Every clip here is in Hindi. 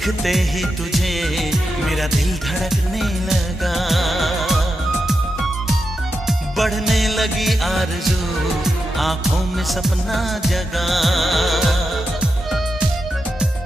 देखते ही तुझे मेरा दिल धड़कने लगा। बढ़ने लगी आरज़ू, आँखों में सपना जगा।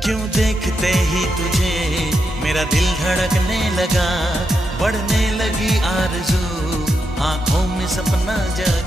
क्यों देखते ही तुझे मेरा दिल धड़कने लगा? बढ़ने लगी आरज़ू, आँखों में सपना जगा।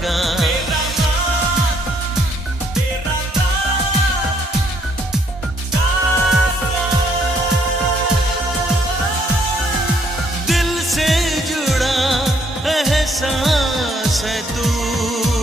से दूर